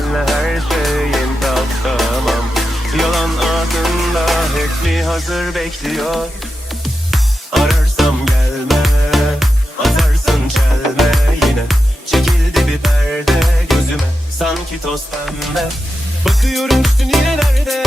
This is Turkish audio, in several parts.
Senle her şeyim tamam. Yalan ağzında hepsi hazır bekliyor. Ararsam gelme Azarsın çelme yine. Çekildi bir perde gözüme Sanki toz pembe. Bakıyorum üstün yine nerede?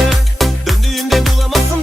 Döndüğümde bulamazsın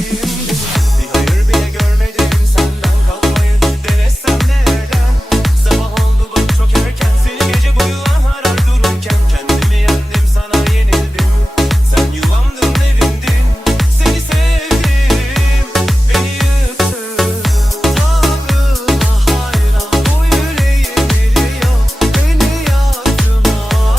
You.